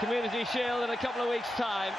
Community Shield in a couple of weeks' time.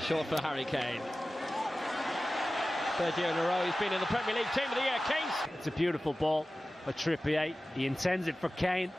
Short for Harry Kane. Third year in a row he's been in the Premier League Team of the Year. Kane's It's a beautiful ball for Trippier. He intends it for Kane.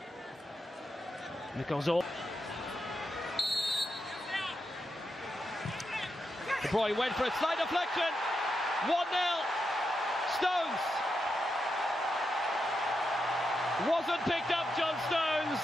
And it goes up. De Bruyne went for a slight deflection. 1 0. Stones. Wasn't picked up, John Stones.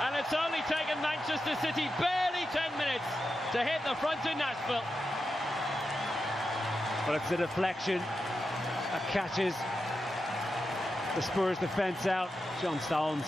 And it's only taken Manchester City barely 10 minutes to hit the front in Nashville. But it's a deflection that catches the Spurs defence out. John Stones.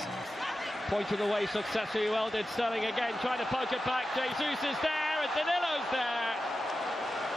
Pointed away successfully. Well did Sterling again, trying to poke it back. Jesus is there, and Danilo's there.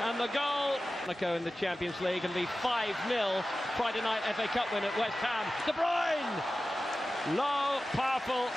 And the goal, Monaco in the Champions League, and the 5-0 Friday night FA Cup win at West Ham. De Bruyne, low, powerful.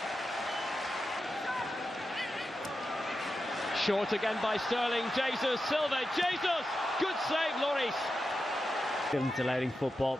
Short again by Sterling. Jesus, Silva, Jesus, good save, Lloris. Scintillating football.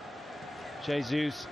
Jesus.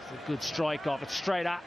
It's a good strike off it straight at.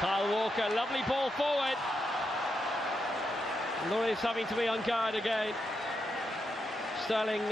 Kyle Walker, lovely ball forward. Lloris having to be on guard again. Sterling.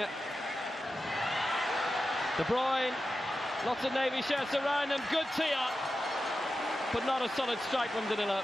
De Bruyne. Lots of Navy shirts around him. Good tee up. But not a solid strike from Danilo.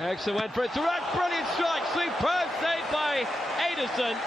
Eriksen went for it. Brilliant strike. Superb save by Ederson.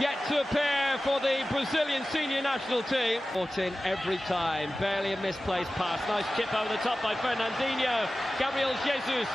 Yet to appear for the Brazilian senior national team. 14 every time. Barely a misplaced pass. Nice chip over the top by Fernandinho. Gabriel Jesus.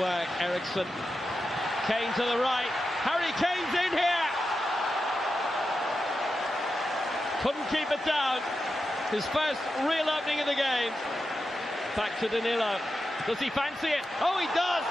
Work, Eriksen. Kane to the right. Harry Kane's in here. Couldn't keep it down. His first real opening of the game. Back to Danilo. Does he fancy it? Oh, he does!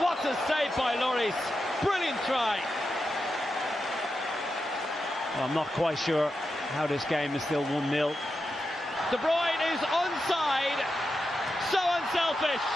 What a save by Lloris. Brilliant try. Well, I'm not quite sure how this game is still 1 0. De Bruyne is onside. So unselfish.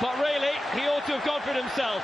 But really, he ought to have gone for it himself.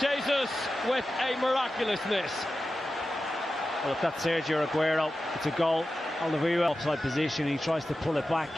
Jesus with a miraculous miss. Well, if that's Sergio Aguero, it's a goal. Alderweireld offside position. He tries to pull it back.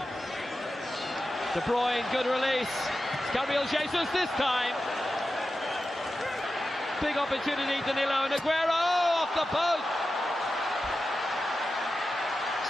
De Bruyne, good release. It's Gabriel Jesus this time. Big opportunity, Danilo and Aguero oh, off the post.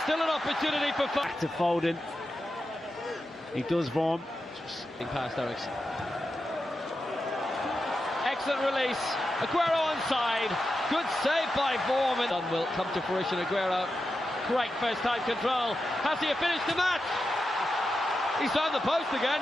Still an opportunity for Back to Foden. He does form. past Eriksen. Excellent release. Aguero onside. Good save by Vorm. And will come to fruition. Aguero. Great first time control. Has he finished the match? He's found the post again.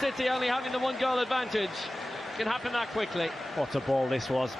City only having the one goal advantage. Can happen that quickly. What a ball this was.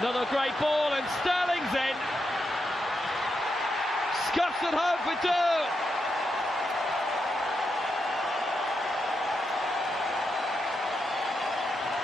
Another great ball and Sterling's in. Scuffs it home for two.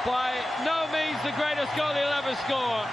By no means the greatest goal he'll ever score.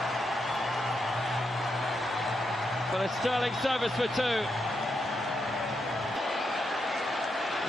But a Sterling service for two.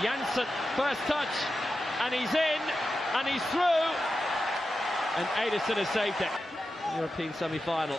Janssen, first touch, and he's in, and he's through. And Ederson has saved it. European semi-final.